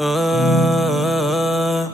Eh,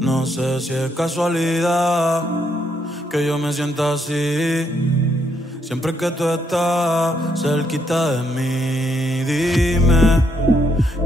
no sé si es casualidad que yo me sienta así. Siempre que tú estás cerquita de mí, dime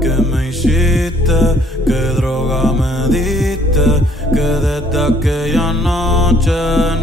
qué me hiciste, qué droga me diste, que desde aquella noche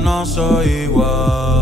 no soy igual.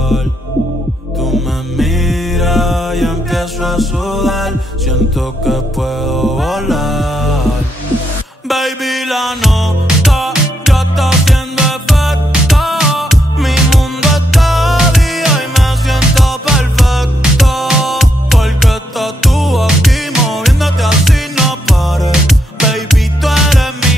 Siento que puedo volar.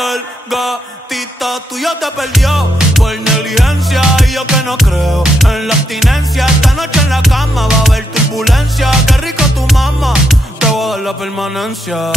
El gatito tuyo te perdió por negligencia y yo que no creo en la abstinencia. Esta noche en la cama va a haber turbulencia. Qué rico tu mamá, te voy a dar la permanencia.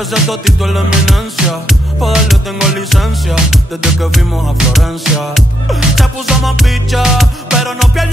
Ese totito es la eminencia. Pa' darle tengo licencia desde que fuimos a Florencia. Se puso más picha, pero no pierde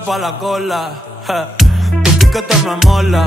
pa' la cola. Tu piquete me mola.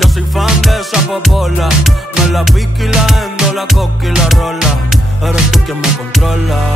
Yo soy fan de esa popola. Me la pica y la endo, la coca y la rola. Eres tú quien me controla.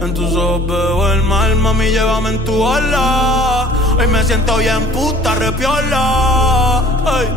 En tus ojos veo el mal, mami, llévame en tu ola. Hoy me siento bien puta, repiola. Ay,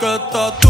que está